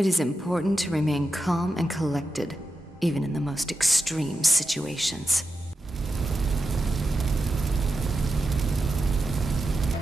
It is important to remain calm and collected, even in the most extreme situations.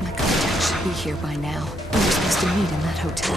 My contact should be here by now. We were supposed to meet in that hotel.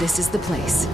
This is the place.